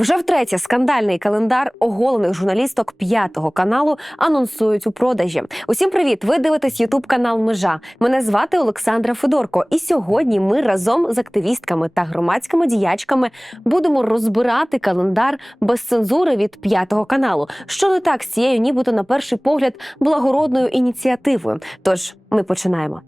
Вже втретє скандальний календар оголених журналісток п'ятого каналу анонсують у продажі. Усім привіт! Ви дивитесь Ютуб канал Межа. Мене звати Олександра Федорко. І сьогодні ми разом з активістками та громадськими діячками будемо розбирати календар без цензури від п'ятого каналу. Що не так з цією, нібито на перший погляд, благородною ініціативою. Тож ми починаємо.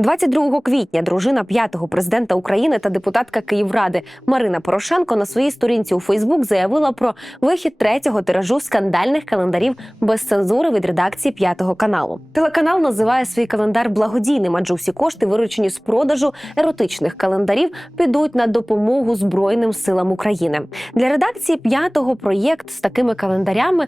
22 квітня дружина п'ятого президента України та депутатка Київради Марина Порошенко на своїй сторінці у Фейсбук заявила про вихід третього тиражу скандальних календарів без цензури від редакції п'ятого каналу. Телеканал називає свій календар благодійним, адже всі кошти, виручені з продажу еротичних календарів, підуть на допомогу Збройним силам України. Для редакції п'ятого проєкт з такими календарями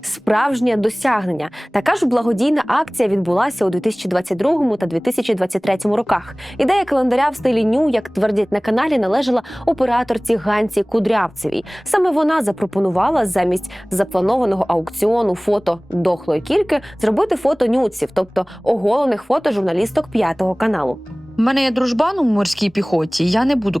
справжнє досягнення. Така ж благодійна акція відбулася у 2022 та 2023 роках. Ідея календаря в стилі ню, як твердять на каналі, належала операторці Ганці Кудрявцевій. Саме вона запропонувала замість запланованого аукціону фото дохлої кільки зробити фото нюців, тобто оголених фото журналісток п'ятого каналу. У мене є дружбан у морській піхоті. Я не буду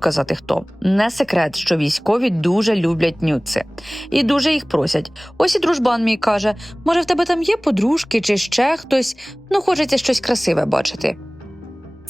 казати хто. Не секрет, що військові дуже люблять нюци і дуже їх просять. Ось і дружбан мій каже: може, в тебе там є подружки чи ще хтось? Ну, хочеться щось красиве бачити.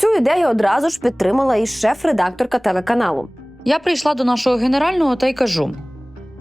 Цю ідею одразу ж підтримала і шеф-редакторка телеканалу. Я прийшла до нашого генерального та й кажу: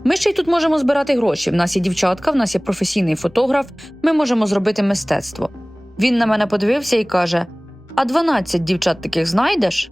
ми ще й тут можемо збирати гроші. В нас є дівчатка, в нас є професійний фотограф, ми можемо зробити мистецтво. Він на мене подивився і каже: А 12 дівчат таких знайдеш?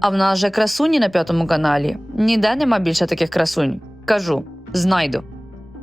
А в нас же красуні на п'ятому каналі. Ніде нема більше таких красунь. Кажу, знайду.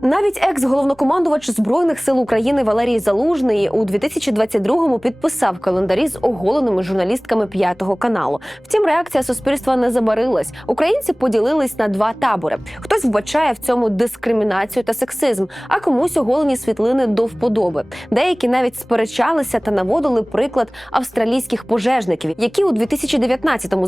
Навіть екс-головнокомандувач збройних сил України Валерій Залужний у 2022-му підписав календарі з оголеними журналістками п'ятого каналу. Втім, реакція суспільства не забарилась. Українці поділились на два табори. Хтось вбачає в цьому дискримінацію та сексизм, а комусь оголені світлини до вподоби. Деякі навіть сперечалися та наводили приклад австралійських пожежників, які у 2019-му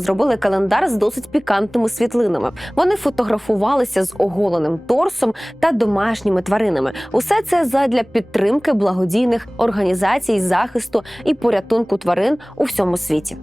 зробили календар з досить пікантними світлинами. Вони фотографувалися з оголеним торсом та домашніми тваринами. Усе це задля підтримки благодійних організацій захисту і порятунку тварин у всьому світі.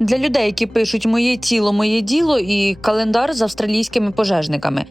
Для людей, які пишуть Моє тіло, моє діло і календар з австралійськими пожежниками.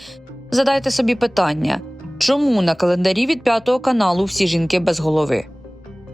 Задайте собі питання, чому на календарі від п'ятого каналу всі жінки без голови?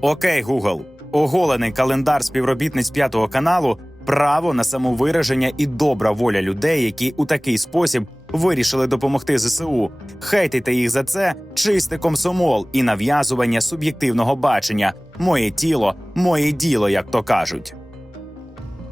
Окей, Google. Оголений календар співробітниць п'ятого каналу, право на самовираження і добра воля людей, які у такий спосіб вирішили допомогти ЗСУ. Хейтайте їх за це, чисте комсомол і нав'язування суб'єктивного бачення. Моє тіло, моє діло, як то кажуть.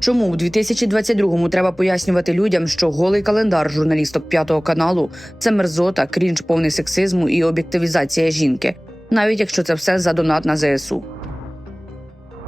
Чому в 2022-му треба пояснювати людям, що голий календар журналісток п'ятого каналу це мерзота, крінж повний сексизму і об'єктивізація жінки, навіть якщо це все за донат на ЗСУ.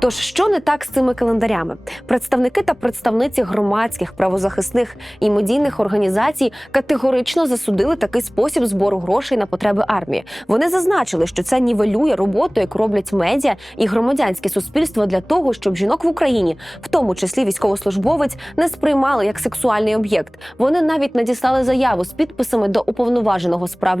Тож що не так з цими календарями? Представники та представниці громадських правозахисних і медійних організацій категорично засудили такий спосіб збору грошей на потреби армії. Вони зазначили, що це нівелює роботу, яку роблять медіа і громадянське суспільство для того, щоб жінок в Україні, в тому числі військовослужбовець, не сприймали як сексуальний об'єкт. Вони навіть надіслали заяву з підписами до уповноваженого з прав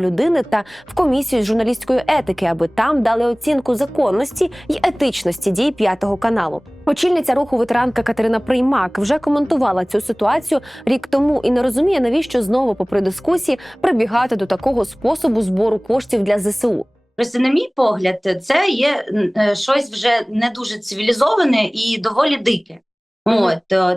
людини та в комісію з журналістської етики, аби там дали оцінку законності і етичності дій п'ятого каналу. Очільниця руху ветеранка Катерина Приймак вже коментувала цю ситуацію рік тому і не розуміє, навіщо знову, попри дискусії, прибігати до такого способу збору коштів для ЗСУ. Просто, на мій погляд, це є е, щось вже не дуже цивілізоване і доволі дике. От, е,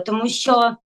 тому що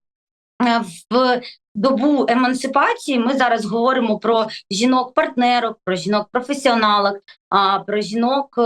е, в добу емансипації ми зараз говоримо про жінок-партнерок, про жінок-професіоналок, а про жінок,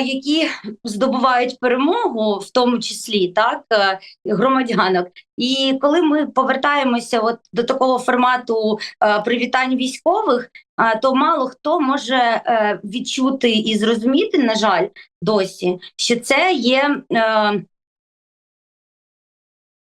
які здобувають перемогу, в тому числі так, е, громадянок. І коли ми повертаємося от до такого формату е, привітань військових, а, то мало хто може е, відчути і зрозуміти, на жаль, досі, що це є е,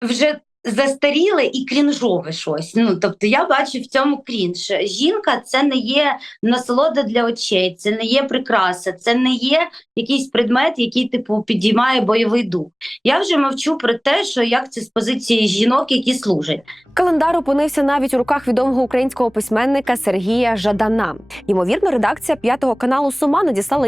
вже застаріле і крінжове щось. Ну тобто я бачу в цьому крінж. Жінка це не є насолода для очей, це не є прикраса, це не є якийсь предмет, який типу підіймає бойовий дух. Я вже мовчу про те, що як це з позиції жінок, які служать. Календар опинився навіть у руках відомого українського письменника Сергія Жадана. Ймовірно, редакція п'ятого каналу Сума надіслала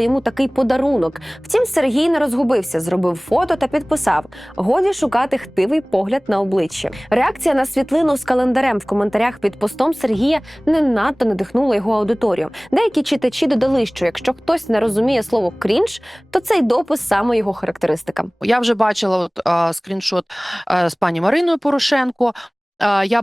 йому такий подарунок. Втім, Сергій не розгубився, зробив фото та підписав: годі шукати хтивий погляд на обличчя. Реакція на світлину з календарем в коментарях під постом Сергія не надто надихнула його аудиторію. Деякі читачі додали, що якщо хтось не розуміє слово крінж, то цей допис саме його характеристика. Я вже бачила от, а, скріншот е, з пані Мариною Порошенко. Е, Я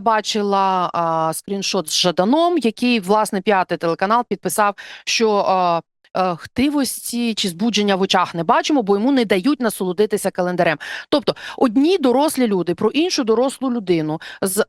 бачила скріншот з Жаданом, який власне п'ятий телеканал підписав, що е, хтивості чи збудження в очах не бачимо, бо йому не дають насолодитися календарем. Тобто, одні дорослі люди про іншу дорослу людину, з е,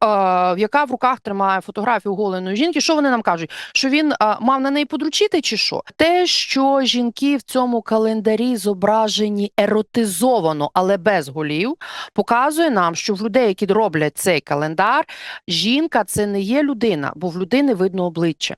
яка в руках тримає фотографію голеної жінки. Що вони нам кажуть? Що він е, мав на неї подручити, чи що? Те, що жінки в цьому календарі зображені еротизовано, але без голів, показує нам, що в людей, які роблять цей календар, жінка це не є людина, бо в людини видно обличчя.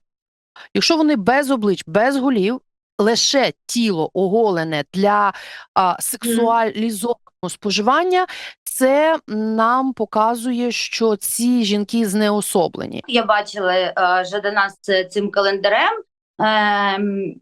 Якщо вони без облич, без голів, лише тіло оголене для а, сексуалізованого споживання, це нам показує, що ці жінки знеособлені. Я бачила е, Жадана з цим календарем. Ем,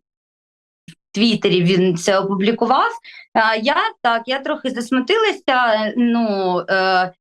в Твіттері він це опублікував. Е, я так, я трохи засмутилася. Ну, е,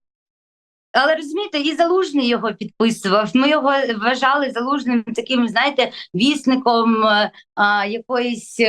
але розумієте, і Залужний його підписував. Ми його вважали залужним таким, знаєте, вісником е, а, якоїсь.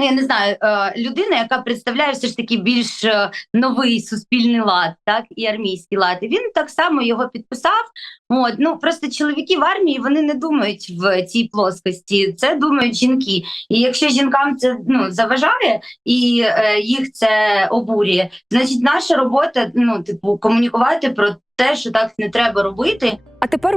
Ну, я не знаю, е, людина, яка представляє все ж таки більш е, новий суспільний лад, так і армійський лад. І він так само його підписав. От ну просто чоловіки в армії вони не думають в цій плоскості. Це думають жінки. І якщо жінкам це ну заважає і е, їх це обурює, значить наша робота ну типу комунікувати про те, що так не треба робити. А тепер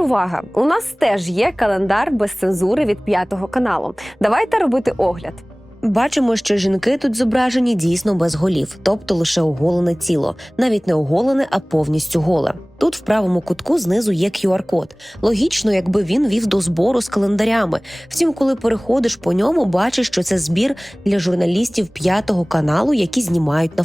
увага! У нас теж є календар без цензури від п'ятого каналу. Давайте робити огляд. Бачимо, що жінки тут зображені дійсно без голів, тобто лише оголене тіло, навіть не оголене, а повністю голе. Тут в правому кутку знизу є QR-код. Логічно, якби він вів до збору з календарями. Втім, коли переходиш по ньому, бачиш, що це збір для журналістів п'ятого каналу, які знімають на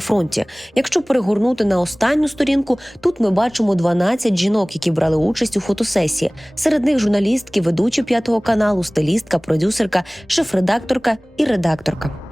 фронті. Якщо перегорнути на останню сторінку, тут ми бачимо 12 жінок, які брали участь у фотосесії. Серед них журналістки, ведучі п'ятого каналу, стилістка, продюсерка, шеф-редакторка і редакторка.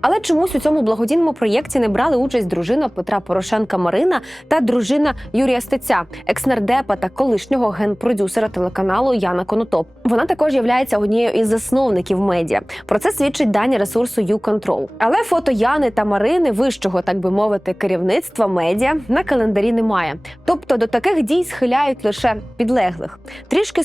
Але чомусь у цьому благодійному проєкті не брали участь дружина Петра Порошенка Марина та дружина Юрія Стеця, екснардепа та колишнього генпродюсера телеканалу Яна Конотоп. Вона також є однією із засновників медіа. Про це свідчить дані ресурсу YouControl. Але фото Яни та Марини, вищого, так би мовити, керівництва медіа на календарі немає. Тобто до таких дій схиляють лише підлеглих. Трішки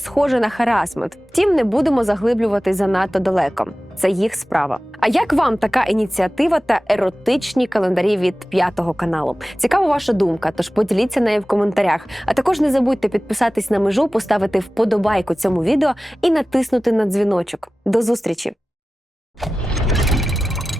схоже на харасмент. Втім, не будемо заглиблюватись занадто далеко. Це їх справа. А як вам така ініціатива та еротичні календарі від п'ятого каналу? Цікава ваша думка, тож поділіться нею в коментарях. А також не забудьте підписатись на межу, поставити вподобайку цьому відео і натиснути на дзвіночок. До зустрічі!